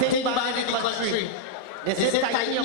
Take country. They say your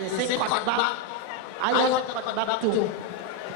they say cut back. I want to cut back too.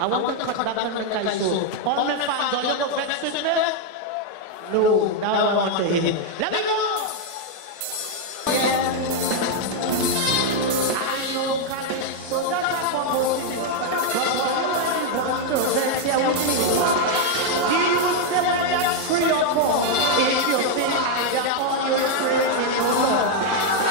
I want to cut back on the Kaiso. All my fans, are you go vex with me? No, now I want to hit it. Let me go!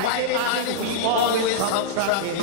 Why are we always subtracting?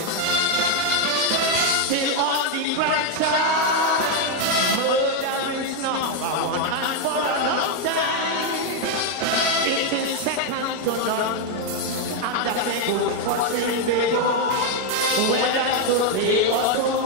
Still on the bright side. Murder is number one and for a long time. It is second to none. And that may go for three days. Whether today or tomorrow.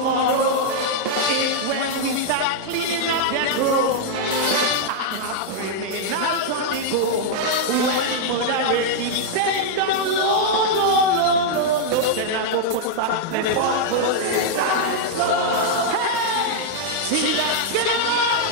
Go put back. Hey! Get up!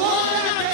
Wanna be?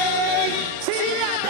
See that?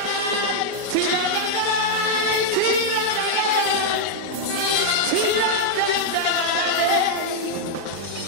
See that? See that? See that?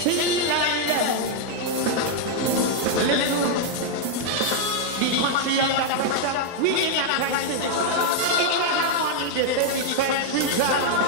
See that? Listen. The we a crisis. A the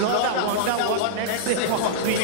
Lord, I wonder what next they want me.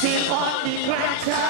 Still on the pressure.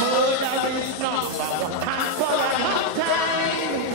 Murder is number one. And for a long time,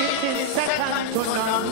it is second to none.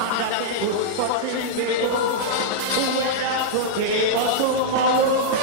And that is good for three people. Whether today or tomorrow.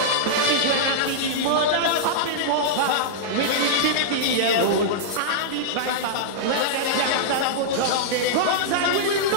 Is when I see murder up in Mocha with the 50 year old and the driver. When I get the put down the guns, I will go. And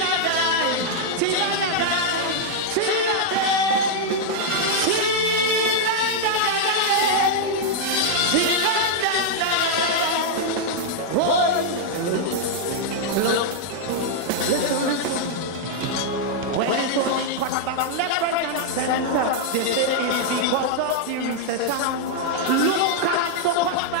center, the recession. Look at the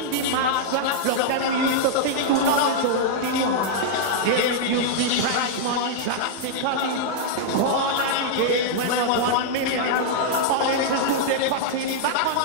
the at them used to think to the They the price money drastically. All I gave when I was one million. All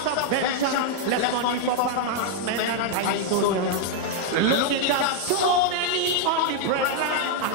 subvention. Less money for farmers, men and high soldiers. Look at so many on the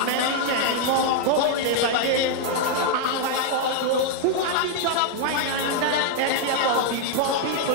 many more going day by day. And by all those who are job, why and of the poor people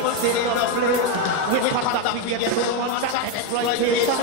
on the place. With contact, we get so much exploitation.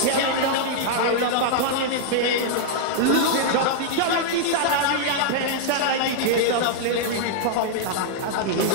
Tearing down the barrel of his face. Losing job security, salary, and pension like the days of slavery for back again.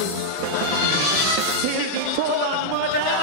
Till the of murder,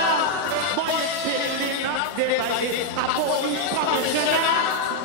boy, it's building up day by day. A police commissioner,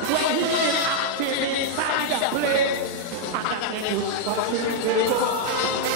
when he is acting inside the place. And then he was fucking people.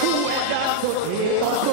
Whoever today or tomorrow is when